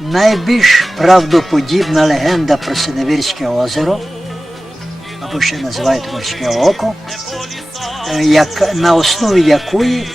найбільш правдоподібна легенда про Синевірське озеро, або ще називають Морське око, е, як, на основі якої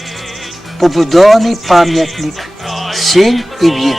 побудований пам'ятник Синь і Вір.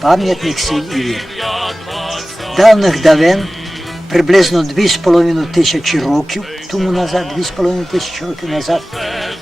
Пам'ятник Синь і Вір. Давних давен, приблизно 2,5 тисячі років тому назад, 2,5 тисячі років назад,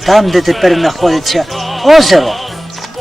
там, де тепер знаходиться озеро,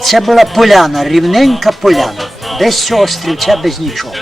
це була поляна, рівненька поляна, без цього стрільця, без нічого.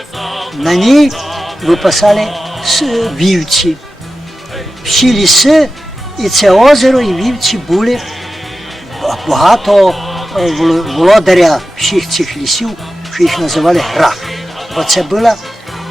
На ній випасали вівці, всі ліси, і це озеро, і вівці були багато е, володаря всіх цих лісів, що їх називали граф. Бо це була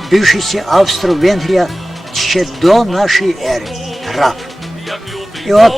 в більшості Австро-Венгрія ще до нашої ери. Граф. І от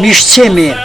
між цими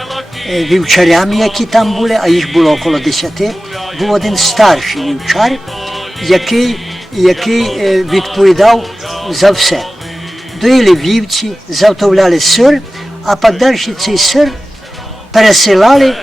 е, вівчарями, які там були, а їх було около десяти, був один старший вівчар, який, який е, відповідав за все. Доїли вівці, заготовляли сир, а подальший цей сир пересилали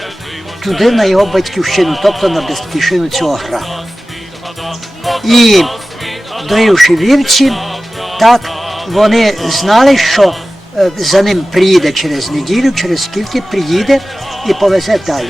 туди на його батьківщину, тобто на батьківщину цього графа. І доївши вівці, так вони знали, що е, за ним приїде через неділю, через скільки приїде і повезе далі.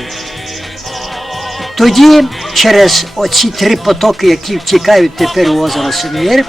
Тоді через оці три потоки, які втікають тепер у озеро Синвір,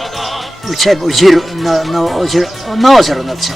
у це озір, на, на, озір, на озеро на це,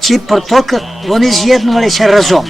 ці потоки вони з'єднувалися разом.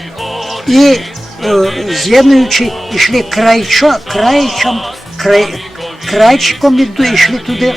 І е, з'єднуючи, йшли крайчо, крайчом, край, крайчиком йшли туди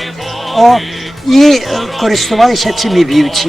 о, і е, користувалися цими вівці.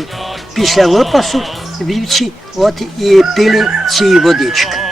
Після випасу вівці от і пили цієї водички.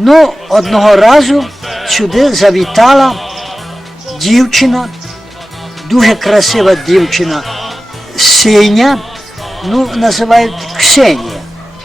Ну, одного разу сюди завітала дівчина, дуже красива дівчина, синя, ну, називають Ксенія.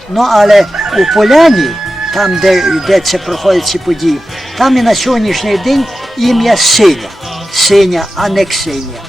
Ну, але у поляні, там, де йдеться, проходять ці події, там і на сьогоднішній день ім'я Синя. Синя, а не Ксенія.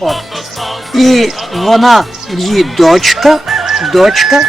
От. І вона, її дочка, дочка,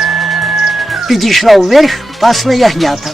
підійшла вверх, пасла ягнята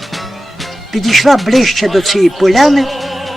підійшла ближче до цієї поляни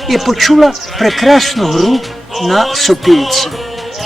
і почула прекрасну гру на сопільці.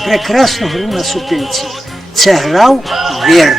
Прекрасну гру на сопільці. Це грав вір.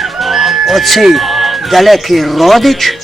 Оцей далекий родич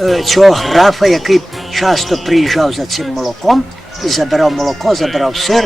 е, цього графа, який часто приїжджав за цим молоком і забирав молоко, забирав сир,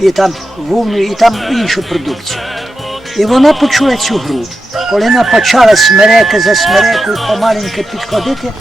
і там вовну, і там іншу продукцію. І вона почула цю гру. Коли вона почала смерека за смерекою помаленьки підходити,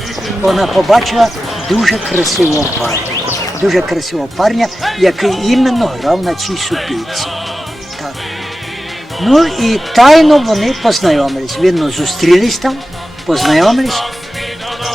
вона побачила дуже красивого парня. Дуже красивого парня, який іменно грав на цій супільці. Так. Ну і тайно вони познайомились. Видно, зустрілись там, познайомились.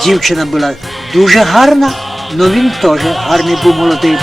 Дівчина була дуже гарна, але він теж гарний був молодий,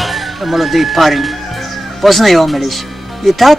молодий парень. Познайомились. І так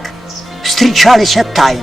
зустрічалися тайно.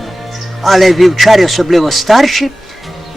Але вівчар, особливо старший,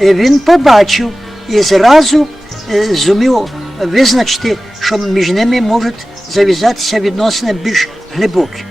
е, він побачив і зразу е, зумів визначити, що між ними можуть зав'язатися відносини більш глибокі.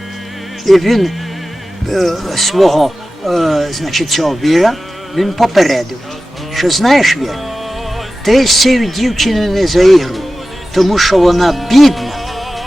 І він е, свого, значить, цього віра, він попередив, що знаєш, Віра, ти з цією дівчиною не заігруй, тому що вона бідна.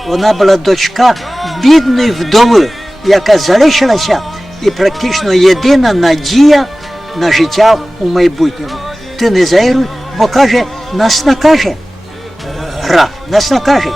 Вона була дочка бідної вдови, яка залишилася і практично єдина надія на життя у майбутньому. Ти не заігруй, бо каже, нас накаже граф, нас накаже.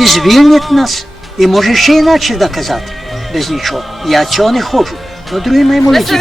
І звільнить нас, і може ще іначе наказати, без нічого. Я цього не хочу. Ну, має молитву.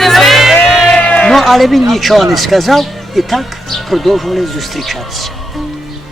Ну, але він нічого не сказав і так продовжували зустрічатися.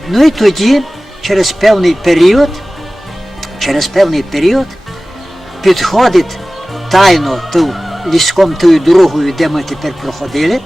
Ну і тоді, через певний період, через певний період, підходить тайно ту, ліском тою дорогою, де ми тепер проходили.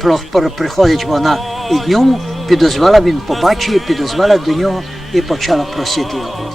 Про- про- Приходить вона і днем, підозвала, він побачив, підозвала до нього і почала просити його.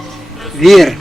Вір,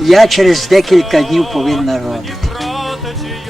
я через декілька днів повинна родити.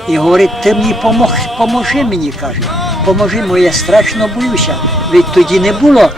І говорить, ти мені помог, поможи мені, каже. Поможи, бо я страшно боюся. Ведь тоді не було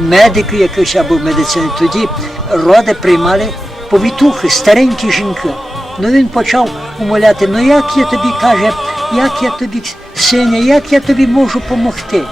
медиків якихось або медицини. Тоді роди приймали повітухи, старенькі жінки. Ну він почав умоляти, ну як я тобі каже, як я тобі, синя, як я тобі можу допомогти?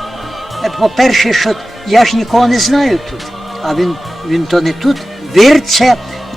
По-перше, що я ж нікого не знаю тут. А він, він то не тут. Вір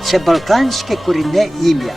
це балканське корінне ім'я.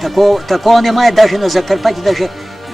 Такого, такого немає навіть на Закарпатті, навіть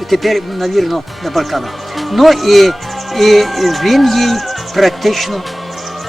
тепер, навірно, на Балканах. Ну і, і він їй практично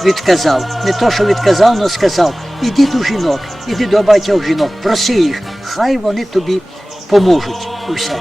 відказав. Не то, що відказав, але сказав, іди до жінок, іди до багатьох жінок, проси їх, хай вони тобі поможуть. І все.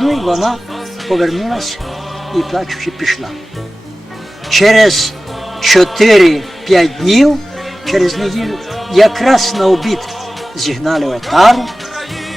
Ну і вона повернулася і плачучи пішла. Через 4-5 днів, через неділю, якраз на обід зігнали отару,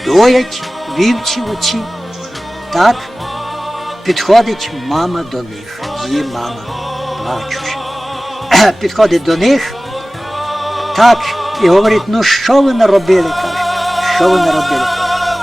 доять вівці оці. Так підходить мама до них, її мама, плачучи. Підходить до них, так, і говорить, ну що ви наробили? каже, що ви наробили?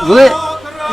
Ви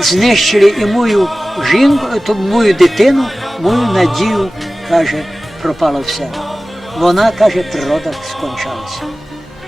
знищили і мою жінку, то мою дитину, мою надію, каже, пропало все. Вона каже, природа скончалася.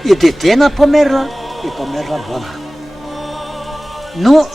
І дитина померла, і померла вона. Ну,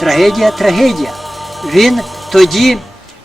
трагедія, трагедія. Він тоді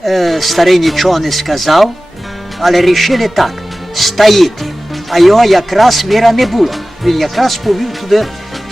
е, старий нічого не сказав, але рішили так, стаїти. А його якраз віра не було. Він якраз повів туди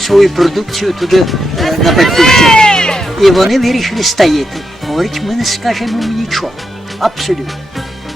свою продукцію туди е, на батьківщину. І вони вирішили стаїти. Говорить, ми не скажемо нічого. Абсолютно.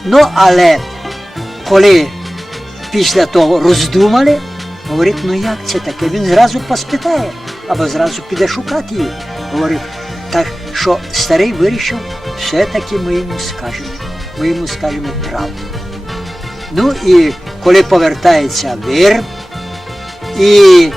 Ну, але коли після того роздумали, говорить, ну як це таке? Він зразу поспитає, або зразу піде шукати її. Говорить, так що старий вирішив, все-таки ми йому скажемо. Ми йому скажемо правду. Ну і коли повертається вир, і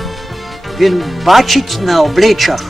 він бачить на обличчях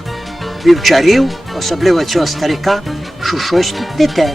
вівчарів, особливо цього старика, що щось тут не те,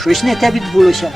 щось не те відбулося.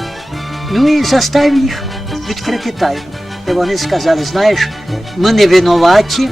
Ну і заставив їх відкрити тайну. І вони сказали, знаєш, ми не винуваті,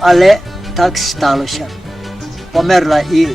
але так сталося. Померла і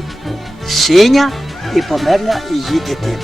синя, і померла її дитина.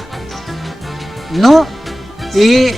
Ну, і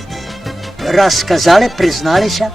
раз сказали, призналися,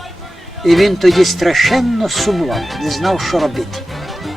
і він тоді страшенно сумував, не знав, що робити.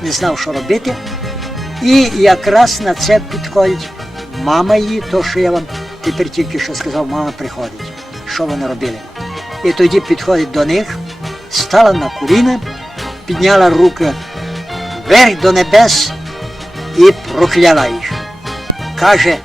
Не знав, що робити. І якраз на це підходить мама її, то, що я вам тепер тільки що сказав, мама приходить. Що вони робили? І тоді підходить до них, стала на коліна, підняла руки вверх до небес і прокляла їх. Каже,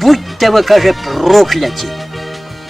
будьте ви, каже, прокляті.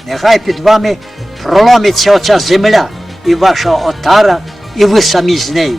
Нехай під вами проломиться оця земля і ваша отара, і ви самі з нею.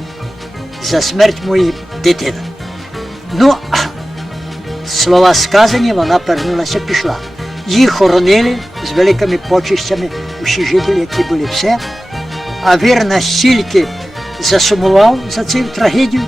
За смерть моєї дитини. Ну, слова сказані, вона пернулася, пішла. Її хоронили з великими почестями усі жителі, які були все. А вір настільки засумував за цю трагедію,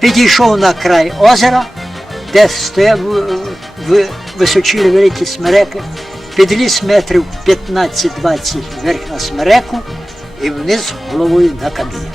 підійшов на край озера, де стояв, в- височили великі смереки, підліз метрів 15-20 вверх на смереку і вниз головою на каміння.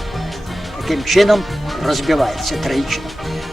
Таким чином розбивається трагічно.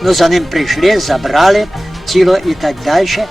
Ну, за ним прийшли, забрали тіло і так далі.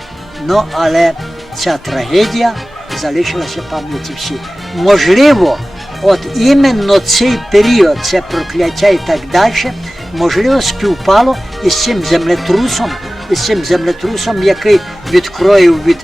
Ну, але ця трагедія залишилася в пам'яті всі. Можливо, от іменно цей період, це прокляття і так далі, можливо, співпало із цим землетрусом, із цим землетрусом, який відкроїв від,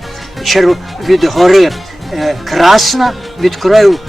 від гори е, Красна, відкроїв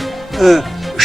е,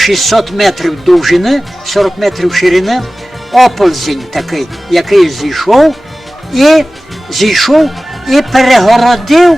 600 метрів довжини, 40 метрів ширини, оползень такий, який зійшов і зійшов і перегородив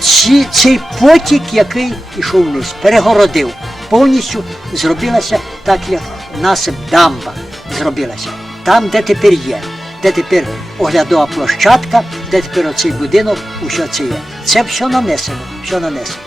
ці, цей потік, який йшов вниз, перегородив. Повністю зробилася так, як насип дамба зробилася. Там, де тепер є, де тепер оглядова площадка, де тепер оцей будинок, усе це є. Це все нанесено, все нанесено.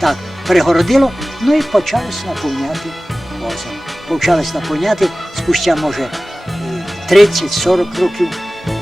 Так, перегородило, ну і почалось наповняти озеро. Почалось наповняти, спустя, може, е, 30-40 років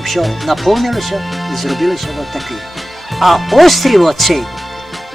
все наповнилося і зробилося отакий. А острів оцей,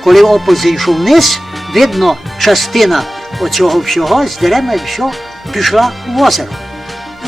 коли опус зійшов вниз, видно, частина оцього всього з деревами все пішла в озеро.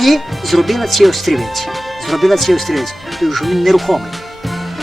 І зробила цей острівець. Зробила цей острівець, тому що він нерухомий.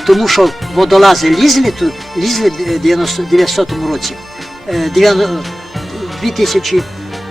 Тому що водолази лізли тут, лізли в 900 році, 90 2000,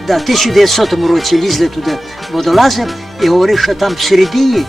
да, 1900 році лізли туди водолази і говорив, що там всередині,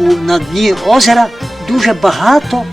у, на дні озера, дуже багато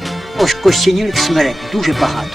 ось костянілих дуже багато.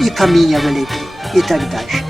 І каміння велике, і так далі.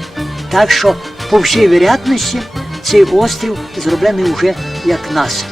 Так що, по всій вероятності, цей острів зроблений вже як насип.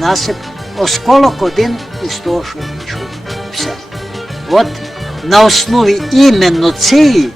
Насип, осколок один із того, що чув. Все. От на основі іменно цієї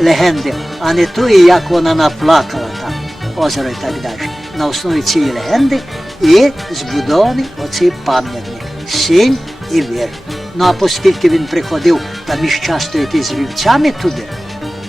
легенди, а не тої, як вона наплакала там, озеро і так далі. На основі цієї легенди і збудований оцей пам'ятник синь і вір. Ну а оскільки він приходив там із часто йти з вівцями туди,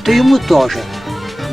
то йому теж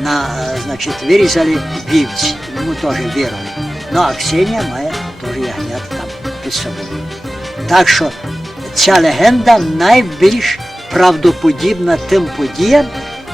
на, е, значить, вирізали вівці, йому теж вірили. Ну а Ксенія має теж ягнят там під собою. Так що ця легенда найбільш правдоподібна тим подіям,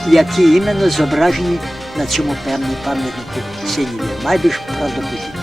які іменно зображені на цьому певному пам'ятнику Синіві. Найбільш правдоподібна.